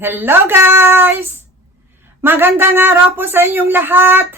Hello guys! Magandang araw po sa inyong lahat.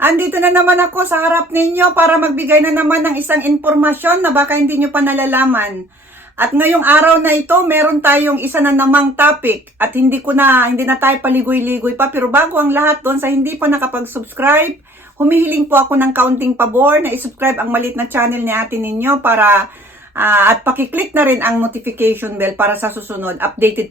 Andito na naman ako sa harap ninyo para magbigay na naman ng isang impormasyon na baka hindi nyo pa nalalaman. At ngayong araw na ito, meron tayong isa na namang topic at hindi ko na hindi na tayo paligoy-ligoy pa pero bago ang lahat doon sa hindi pa nakapag-subscribe, humihiling po ako ng kaunting pabor na i-subscribe ang malit na channel ni atin ninyo para Ah, at pakiclick na rin ang notification bell para sa susunod, updated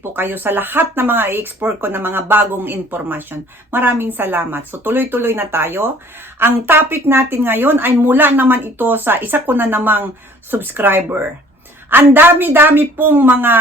po kayo sa lahat ng mga i-export ko na mga bagong information. Maraming salamat. So tuloy-tuloy na tayo. Ang topic natin ngayon ay mula naman ito sa isa ko na namang subscriber. Ang dami-dami pong mga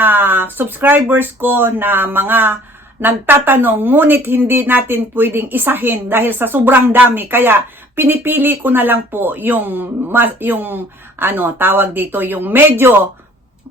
subscribers ko na mga nagtatanong ngunit hindi natin pwedeng isahin dahil sa sobrang dami. Kaya pinipili ko na lang po yung yung ano tawag dito yung medyo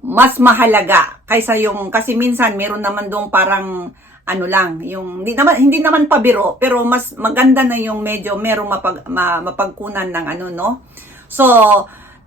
mas mahalaga kaysa yung kasi minsan meron naman doong parang ano lang yung hindi naman hindi naman pabiro pero mas maganda na yung medyo merong mapag, ma, mapagkunan ng ano no? So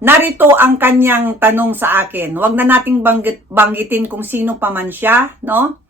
narito ang kanyang tanong sa akin. Wag na nating banggit, banggitin kung sino pa man siya no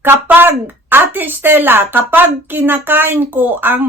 kapag Ate Stella, kapag kinakain ko ang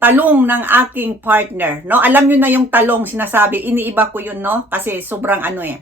talong ng aking partner, no? Alam niyo na yung talong sinasabi, iniiba ko yun, no? Kasi sobrang ano eh.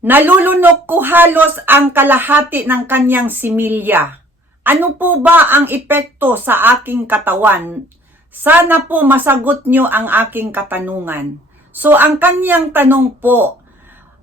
Nalulunok ko halos ang kalahati ng kanyang similya. Ano po ba ang epekto sa aking katawan? Sana po masagot niyo ang aking katanungan. So, ang kanyang tanong po,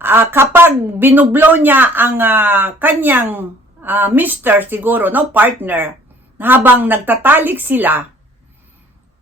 ah, kapag binublow niya ang ah, kanyang ah, mister siguro, no, partner, habang nagtatalik sila,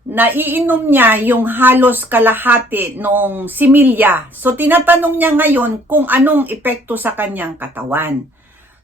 naiinom niya yung halos kalahati nung similya. So, tinatanong niya ngayon kung anong epekto sa kanyang katawan.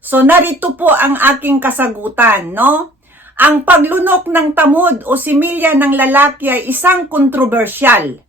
So, narito po ang aking kasagutan, no? Ang paglunok ng tamod o similya ng lalaki ay isang kontrobersyal.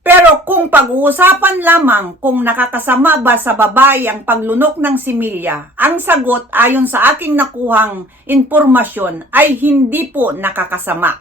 Pero kung pag-uusapan lamang kung nakakasama ba sa babae ang paglunok ng similya, ang sagot ayon sa aking nakuhang impormasyon ay hindi po nakakasama.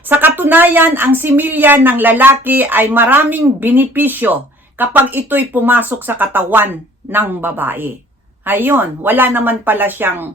Sa katunayan, ang similya ng lalaki ay maraming binipisyo kapag ito'y pumasok sa katawan ng babae. Ayun, wala naman pala siyang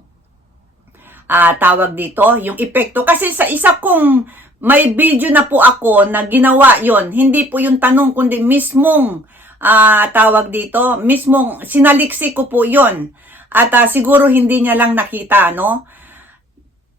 ah, tawag dito, yung epekto. Kasi sa isa kong may video na po ako na ginawa yon hindi po yung tanong, kundi mismong ah, tawag dito, mismong sinaliksi ko po yon At ah, siguro hindi niya lang nakita, no?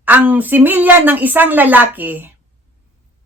Ang similya ng isang lalaki,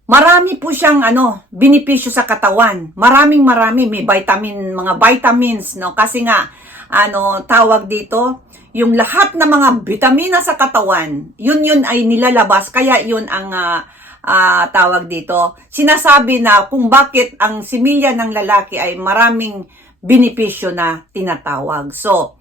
Marami po siyang ano, binipisyo sa katawan. Maraming marami, may vitamin, mga vitamins, no? Kasi nga ano, tawag dito, yung lahat ng mga vitamina sa katawan, yun yun ay nilalabas kaya yun ang ah, ah, tawag dito. Sinasabi na kung bakit ang similya ng lalaki ay maraming binipisyo na tinatawag. So,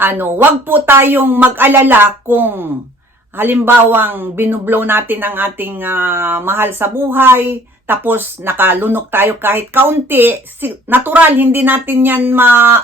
ano, wag po tayong mag-alala kung halimbawang binublow natin ang ating ah, mahal sa buhay, tapos nakalunok tayo kahit kaunti, natural, hindi natin yan ma...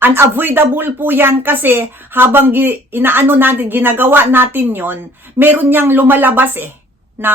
Unavoidable po yan kasi habang inaano natin, ginagawa natin yon meron niyang lumalabas eh na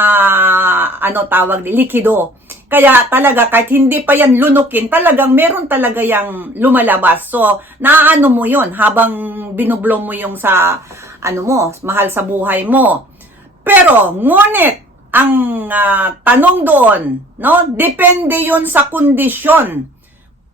ano tawag di likido. Kaya talaga kahit hindi pa yan lunukin, talagang meron talaga yang lumalabas. So, naaano mo yon habang binublow mo yung sa ano mo, mahal sa buhay mo. Pero, ngunit, ang ah, tanong doon, no, depende yon sa kondisyon.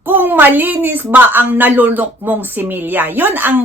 Kung malinis ba ang nalunok mong similya. Yun ang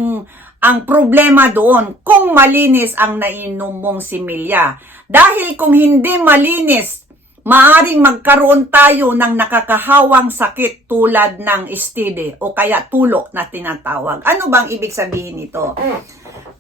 ang problema doon. Kung malinis ang nainom mong similya. Dahil kung hindi malinis, maaring magkaroon tayo ng nakakahawang sakit tulad ng STD o kaya tulo na tinatawag. Ano bang ibig sabihin nito?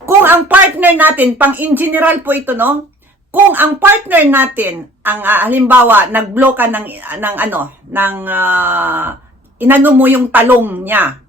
kung ang partner natin, pang in general po ito, no? Kung ang partner natin, ang ah, halimbawa, nag-blow ka ng, ng ano, ng, ah, inano mo yung talong niya.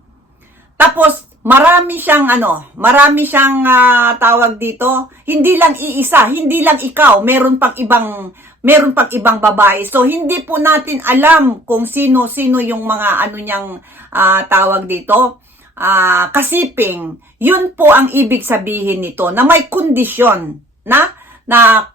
Tapos, marami siyang ano, marami siyang ah, tawag dito, hindi lang iisa, hindi lang ikaw, meron pang ibang meron pang ibang babae. So hindi po natin alam kung sino-sino yung mga ano niyang ah, tawag dito, ah, kasiping. Yun po ang ibig sabihin nito na may kondisyon na na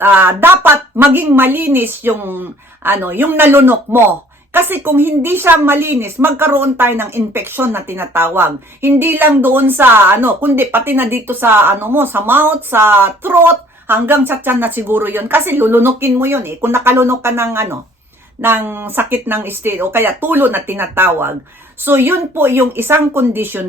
ah, dapat maging malinis yung ano, yung nalunok mo. Kasi kung hindi siya malinis, magkaroon tayo ng infection na tinatawag. Hindi lang doon sa ano, kundi pati na dito sa ano mo, sa mouth, sa throat, hanggang sa tiyan na siguro yon Kasi lulunukin mo yon eh. Kung nakalunok ka ng ano, ng sakit ng state o kaya tulo na tinatawag. So yun po yung isang condition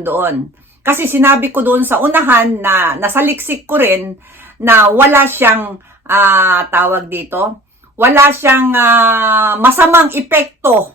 doon. Kasi sinabi ko doon sa unahan na nasaliksik ko rin na wala siyang ah, tawag dito, wala siyang ah, masamang epekto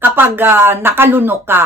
kapag ah, nakalunok ka.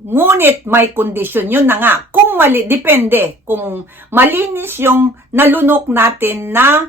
Ngunit may condition yun na nga. Kung mali, depende. Kung malinis yung nalunok natin na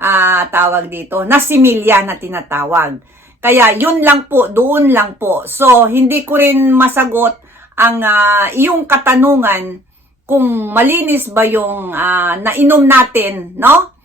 ah, tawag dito, na similya na tinatawag. Kaya yun lang po, doon lang po. So, hindi ko rin masagot ang ah, iyong katanungan kung malinis ba yung ah, nainom natin, no?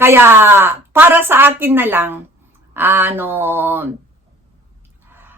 Kaya para sa akin na lang, ano,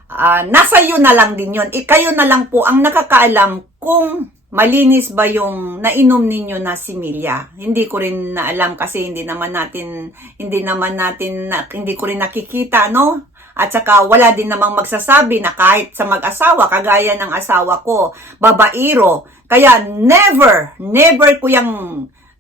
ah, nasa iyo na lang din yun. Ikayo na lang po ang nakakaalam kung malinis ba yung nainom ninyo na similya. Hindi ko rin na alam kasi hindi naman natin, hindi naman natin, na- hindi ko rin nakikita, no? At saka wala din namang magsasabi na kahit sa mag-asawa, kagaya ng asawa ko, babairo. Kaya never, never ko yung,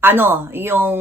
ano, yung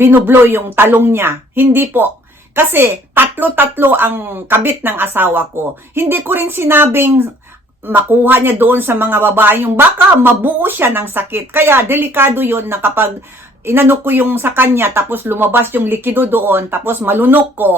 binublo yung talong niya. Hindi po. Kasi tatlo-tatlo ang kabit ng asawa ko. Hindi ko rin sinabing makuha niya doon sa mga babae yung baka mabuo siya ng sakit. Kaya delikado yon na kapag inano ko yung sa kanya tapos lumabas yung likido doon tapos malunok ko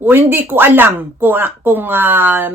o hindi ko alam kung, kung ah,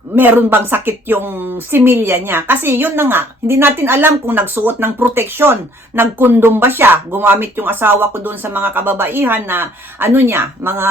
meron bang sakit yung similya niya. Kasi yun na nga, hindi natin alam kung nagsuot ng proteksyon, nagkondom ba siya, gumamit yung asawa ko doon sa mga kababaihan na ano niya, mga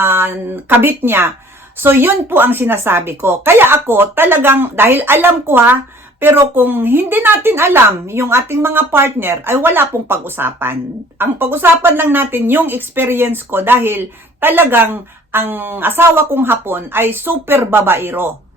kabit niya. So yun po ang sinasabi ko. Kaya ako talagang, dahil alam ko ha, pero kung hindi natin alam yung ating mga partner, ay wala pong pag-usapan. Ang pag-usapan lang natin yung experience ko dahil talagang ang asawa kong hapon ay super babairo.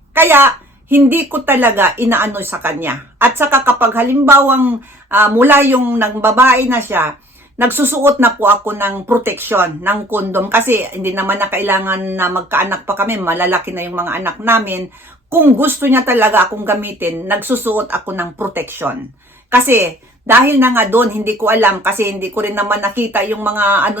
Kaya hindi ko talaga inaano sa kanya. At saka kapag halimbawang ah, mula yung nagbabae na siya, nagsusuot na po ako ng protection, ng kondom. Kasi hindi naman na kailangan na magkaanak pa kami, malalaki na yung mga anak namin. Kung gusto niya talaga akong gamitin, nagsusuot ako ng protection. Kasi dahil na nga doon, hindi ko alam kasi hindi ko rin naman nakita yung mga ano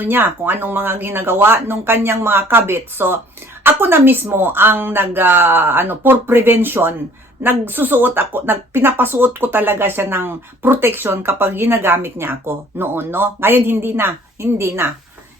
niya, kung anong mga ginagawa nung kanyang mga kabit. So, ako na mismo ang nag ah, ano for prevention. Nagsusuot ako nag pinapasuot ko talaga siya ng protection kapag ginagamit niya ako noon no? Ngayon hindi na hindi na.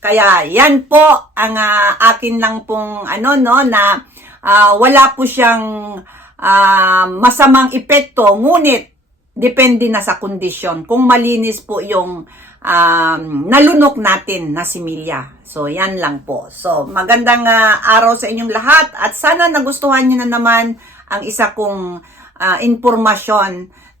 Kaya yan po ang ah, akin lang pong ano no na ah, wala po siyang ah, masamang epekto. Ngunit depende na sa kondisyon kung malinis po yung um, nalunok natin na similya. So, yan lang po. So, magandang ah, araw sa inyong lahat at sana nagustuhan nyo na naman ang isa kong ah, impormasyon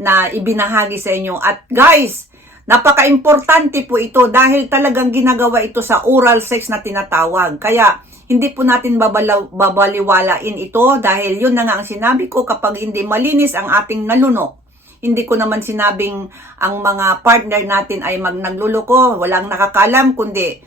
na ibinahagi sa inyo. At guys, napaka-importante po ito dahil talagang ginagawa ito sa oral sex na tinatawag. Kaya, hindi po natin babalaw, babaliwalain ito dahil yun na nga ang sinabi ko kapag hindi malinis ang ating nalunok, hindi ko naman sinabing ang mga partner natin ay magnagluloko, walang nakakalam kundi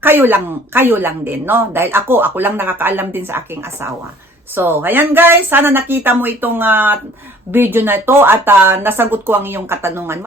kayo lang, kayo lang din, no? Dahil ako, ako lang nakakaalam din sa aking asawa. So, ayan guys, sana nakita mo itong ah, video na ito at ah, nasagot ko ang iyong katanungan.